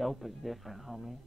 dope is different, homie.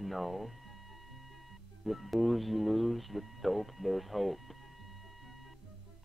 No. With booze you lose, with dope there's hope.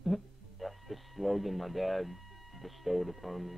Mm-hmm. That's the slogan my dad bestowed upon me.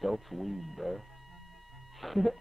Dope's weed, bro.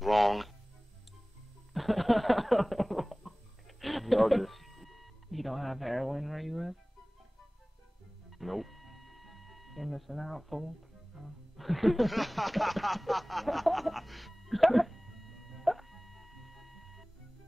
Wrong. Y'all just you don't have heroin where you live? nope. You're missing out, fool. I'm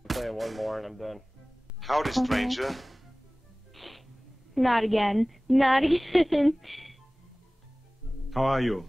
playing one more and I'm done. Howdy, stranger. Not again. Not again. How are you?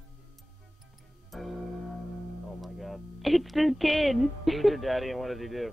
Oh my god. it's this kid. Who's your daddy and what does he do?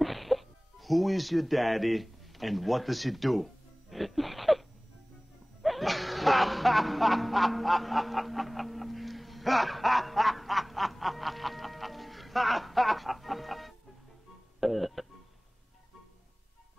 Who is your daddy and what does he do?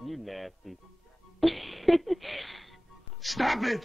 You nasty. Stop it!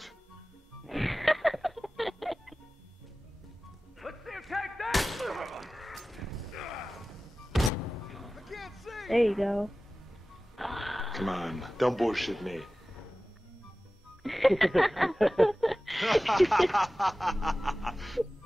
there you go. Come on, don't bullshit me.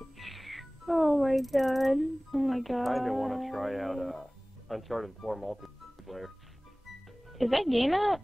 Oh my god. Oh my god. I kinda want to try out uh, Uncharted 4 multiplayer. Is that game out?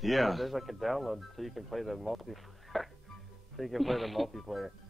Yeah. There's like a download so you can play the multiplayer. so you can play the multiplayer.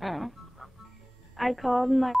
Oh. I called my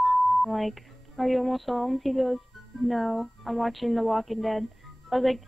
like, are you almost home? He goes, no, I'm watching The Walking Dead. I was like,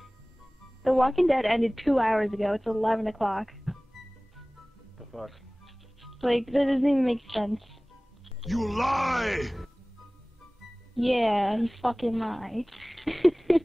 The Walking Dead ended two hours ago. It's 11 o'clock. The fuck? Like, that doesn't even make sense. You lie! Yeah, he fucking lied.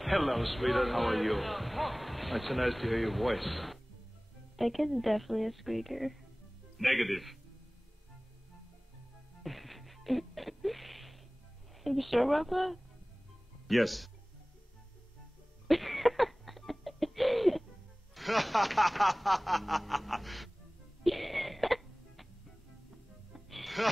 Hello, sweetheart. How are you? It's so nice to hear your voice. that kid's definitely a squeaker. Negative. Are you sure about that? Yes.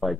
like,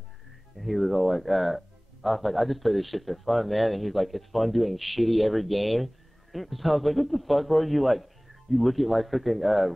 he was all like, uh, I was like, I just play this shit for fun, man. And he's like, it's fun doing shitty every game. So I was like, what the fuck, bro? You like, you look at my freaking, uh,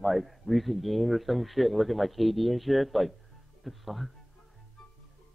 my recent games or some shit and look at my KD and shit. It's like, what the fuck?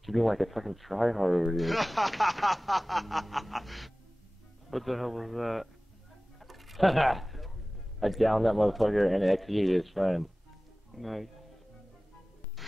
You being like a fucking tryhard over here. What the hell was that? I downed that motherfucker and executed his friend. Nice.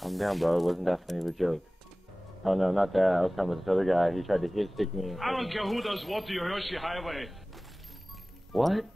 Calm down, bro. It wasn't that funny of a joke. Oh no, not that. I was talking about this other guy. He tried to hit stick me. I don't care who does what to your Hershey Highway. What?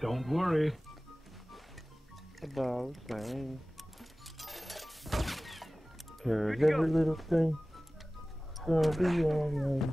Don't worry. About thing. Cause every little thing gonna be alright.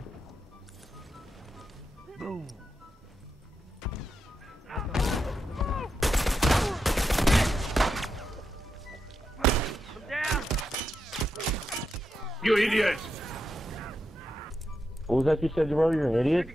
You idiot! What was that you said, bro? You're an idiot?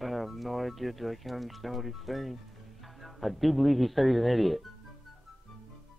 I have no idea, dude. I can't understand what he's saying. I do believe he said he's an idiot.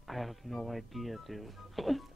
I have no idea, dude.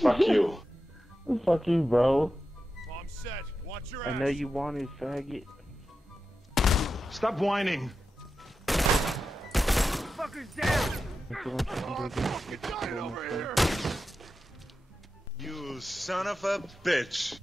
Fuck you. Fuck you, bro. Bomb set. Watch your ass. I know you want it, faggot. Stop whining. Fuckers down. That's what I'm trying to do. Fucking dying over here. You son of a bitch.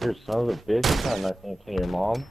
You're a son of a bitch. You're not nothing to your mom.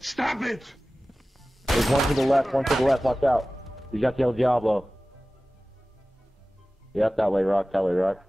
Stop it! There's one to the left, one to the left. Watch out. You got the El Diablo. Yep, that way, Rock. That way, Rock.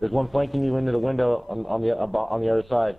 There's one flanking you into the window on, on the uh, on the other side.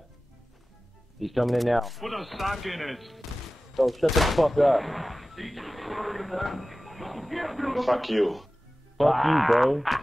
He's coming in now. Put a sock in it. So shut the fuck up. Fuck you. Fuck you, bro.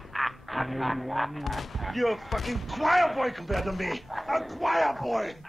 You're a fucking choir boy compared to me. A choir boy.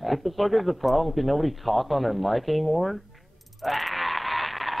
What the fuck is the problem? Can nobody talk on their mic anymore?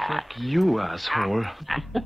Fuck you, asshole.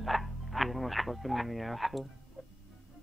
You wanna fuck him in the asshole?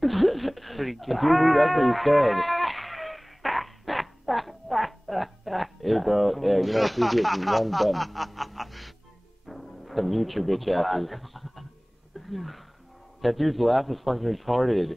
Pretty Dude, good. that's what he said. Hey, bro. Yeah, you know, if you get one button, to mute your bitch asses. That dude's laugh is fucking retarded.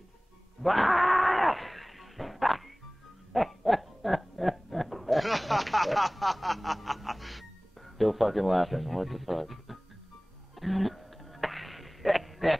Still fucking laughing. What the fuck? Rock,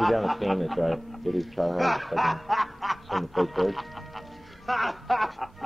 you down the stand this, right? Get his try hard fucking swing the face bird.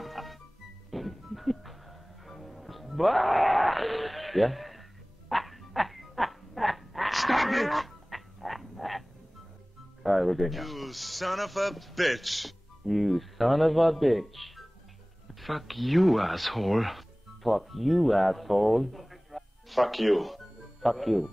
Yeah? Stop it! Alright, we're good now. You son of a bitch. You son of a bitch. Fuck you, asshole. Fuck you, asshole. Fuck you. Fuck you.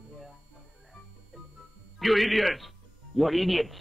You idiot! You're idiot.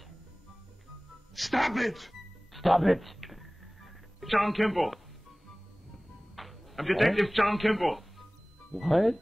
Stop it! Stop it. John Kimball. I'm Detective John Kimball. What?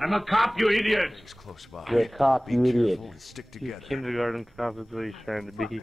I'm a cop, you idiot! He's close by. You're a cop, you idiot. And stick together. Kindergarten cop is what he's trying to be.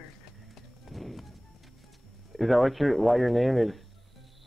Is that what your why your name is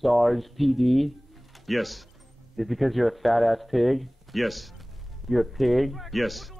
Sarge PD? Yes, Is because you're a fat ass pig? yes, You're a pig? yes.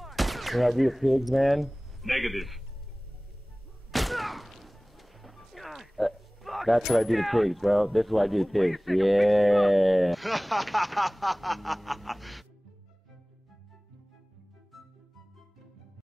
Can I be a pig, man? Negative. Uh, that's what I do to pigs, bro. This is what I do to pigs. Yeah.